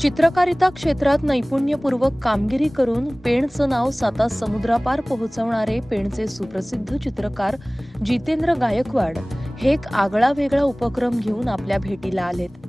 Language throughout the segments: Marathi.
चित्रकारिता क्षेत्रात नैपुण्यपूर्वक कामगिरी करून पेणचं नाव साता समुद्रापार पोहोचवणारे पेणचे सुप्रसिद्ध चित्रकार जितेंद्र गायकवाड हे एक आगळा वेगळा उपक्रम घेऊन आपल्या भेटीला आलेत.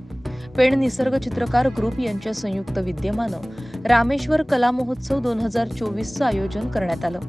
पेण निसर्ग चित्रकार ग्रुप यांच्या संयुक्त विद्यमानं रामेश्वर कला महोत्सव दोन हजार चोवीसचं आयोजन करण्यात आलं.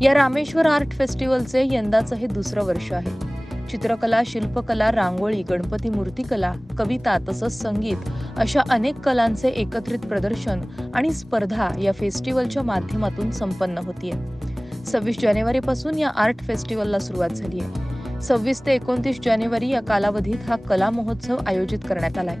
या रामेश्वर आर्ट फेस्टिवलचे यंदाचं हे दुसरं वर्ष आहे. चित्रकला शिल्पकला रांगोळी गणपती मूर्तिकला कविता तसंच संगीत अशा अनेक कलांचे एकत्रित प्रदर्शन आणि स्पर्धा या फेस्टिवलच्या माध्यमातून संपन्न होतीये. सव्वीस जानेवारीपासून या आर्ट फेस्टिवलला सुरुवात झाली आहे सव्वीस ते एकोणतीस जानेवारी या कालावधीत हा कला महोत्सव आयोजित करण्यात आलाय.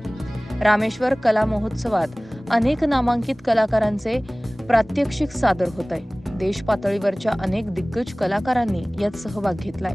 रामेश्वर कला महोत्सवात अनेक नामांकित कलाकारांचे प्रात्यक्षिक सादर होत आहे देश पातळीवरच्या अनेक दिग्गज कलाकारांनी यात सहभाग घेतलाय.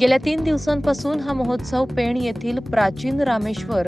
गेल्या तीन दिवसांपासून हा महोत्सव पेण येथील प्राचीन रामेश्वर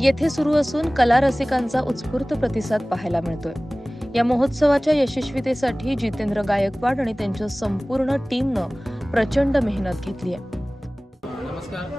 येथे सुरू असून कला रसिकांचा उत्स्फूर्त प्रतिसाद पाहायला मिळतोय. या महोत्सवाच्या यशस्वीतेसाठी जितेंद्र गायकवाड आणि त्यांच्या संपूर्ण टीमनं प्रचंड मेहनत घेतली आहे. नमस्कार.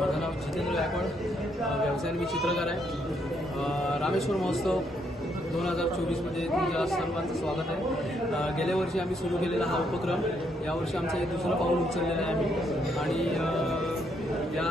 माझं नाव जितेंद्र गायकवाड. अ, मी चित्रकार आहे. रामेश्वर महोत्सव दोन हजार चोवीसमध्ये तुमच्या सर्वांचं स्वागत आहे. गेल्या वर्षी आम्ही सुरू केलेला हा उपक्रम. यावर्षी आमचं हे दुसरं पाऊल उचललेलं आहे आम्ही. आणि या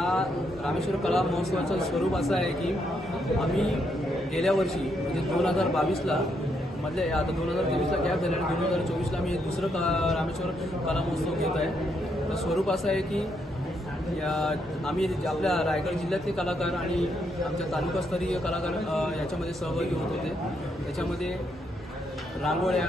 रामेश्वर कला महोत्सवाचं स्वरूप असं आहे की आम्ही गेल्या वर्षी म्हणजे दोन हजार बावीसला म्हणजे मधल्या आता दोन हजार तेवीसला गॅप झाले आणि दोन हजार चोवीसला आम्ही दुसरं का रामेश्वर कला महोत्सव घेत आहे. तर स्वरूप असं आहे की या आम्ही आपल्या रायगड जिल्ह्यातले कलाकार आणि आमच्या तालुकास्तरीय कलाकार याच्यामध्ये सहभागी होत होते. त्याच्यामध्ये रांगोळ्या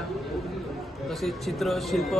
तसेच चित्र शिल्प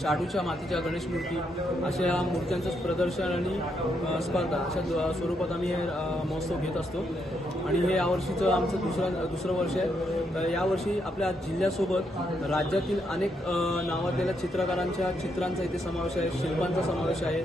शाडूच्या मातीच्या गणेश मूर्ती अशा मूर्त्यांचं प्रदर्शन आणि स्पर्धा अशा स्वरूपात आम्ही हे महोत्सव घेत असतो. आणि हे यावर्षीचं आमचं दुसरं दुसरं वर्ष आहे. तर यावर्षी आपल्या जिल्ह्यासोबत राज्यातील अनेक नावाजलेल्या चित्रकारांच्या चित्रांचा इथे समावेश आहे शिल्पांचा समावेश आहे.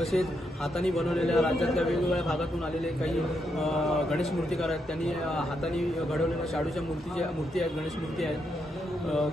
तसेच हाताने बनवलेल्या राज्यातल्या वेगवेगळ्या भागातून आलेले काही गणेश मूर्तिकार आहेत. त्यांनी हाताने घडवलेल्या शाडूच्या मूर्तीच्या मूर्ती आहेत गणेश मूर्ती आहेत.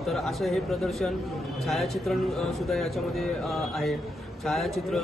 तर असं हे प्रदर्शन छायाचित्रण सुद्धा याच्यामध्ये आहे. छायाचित्र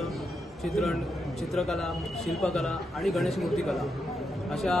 चित्रण चित्रकला शिल्पकला आणि गणेश मूर्तिकला. अशा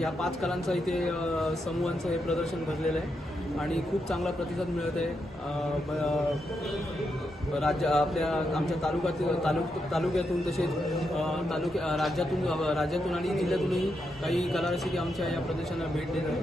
या पाच कलांचं इथे समूहांचं हे प्रदर्शन भरलेलं आहे. आणि खूप चांगला प्रतिसाद मिळत आहे. ब- राज्य आपल्या आमच्या तालुक्यातील तालुक तालुक्यातून तसेच तालुक्या राज्यातून राज्यातून आणि जिल्ह्यातूनही काही कलारसिक आमच्या या प्रदर्शनाला भेट देत आहे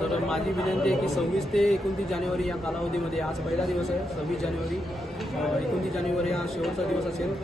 तर माझी विनंती आहे की सव्वीस ते एकोणतीस जानेवारी या कालावधीमध्ये आज पहिला दिवस आहे सव्वीस जानेवारी. एकोणतीस जानेवारी हा शेवटचा दिवस असेल.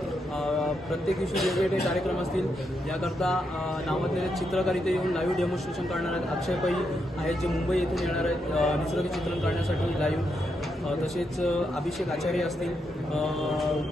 प्रत्येक दिवशी वेगवेगळे कार्यक्रम असतील. याकरता अ, नावाजलेले चित्रकार इथे येऊन लाईव्ह डेमॉन्स्ट्रेशन करणार आहेत. अक्षय पै आहेत जे मुंबई येथून येणार आहेत. निसर्ग चित्रण करण्यासाठी लाईव्ह तसेच अभिषेक आचार्य असतील.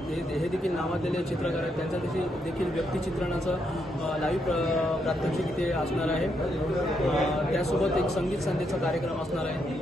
हे हे देखील नावाजलेले चित्रकार आहेत. त्यांचं देखील देखील व्यक्तिचित्रणाचं लाईव्ह प्र प्रात्यक्षिक इथे असणार आहे. त्यासोबत एक संगीत संध्येचा कार्यक्रम असणार आहे.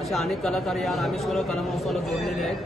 असे अशा अनेक कलाकार या रामेश्वर कला महोत्सवाला जोडलेले आहेत.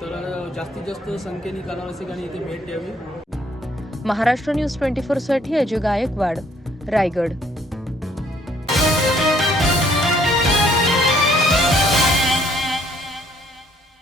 तर जास्तीत जास्त संख्येने कलारसिकांनी इथे भेट द्यावी. महाराष्ट्र न्यूज ट्वेंटी फोरसाठी अजय गायकवाड. रायगड.